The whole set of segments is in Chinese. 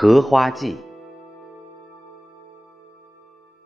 荷花记，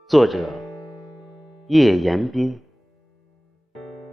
作者叶延斌，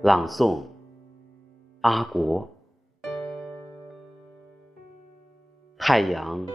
朗诵阿国。太阳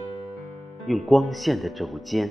用光线的肘尖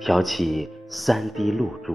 挑起三滴露珠，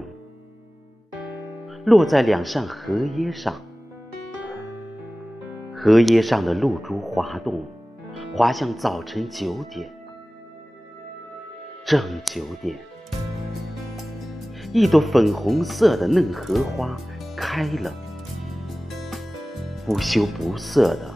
落在两扇荷叶上，荷叶上的露珠滑动。滑向早晨九点，正九点，一朵粉红色的嫩荷花开了，不羞不涩的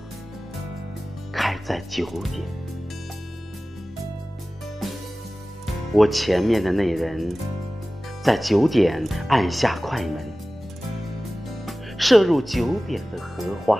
开在九点。我前面的那人在九点按下快门，射入九点的荷花。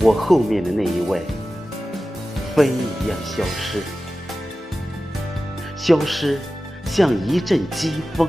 我后面的那一位，飞一样消失，消失像一阵疾风。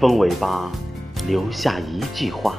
风尾巴留下一句话：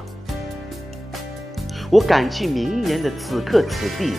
我赶去明年的此刻此地，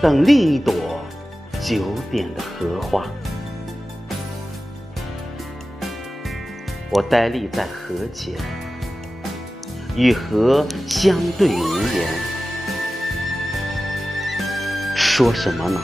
等另一朵九点的荷花。我呆立在河前。与河相对无言，说什么呢？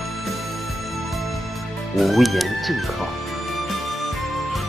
无言正好。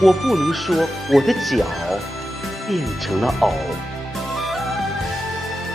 我不能说我的脚变成了藕，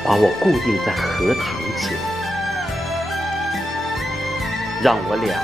把我固定在荷塘前，让我俩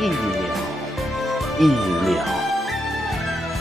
一秒一秒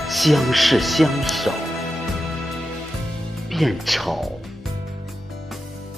相视相守。变丑，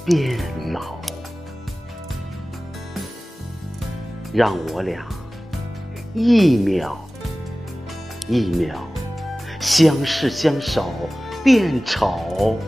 变老，让我俩一秒一秒相视相守，变丑，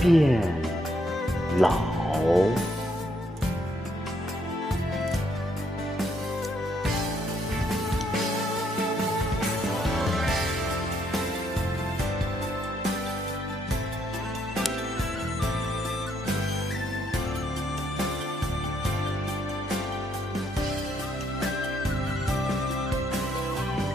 变老。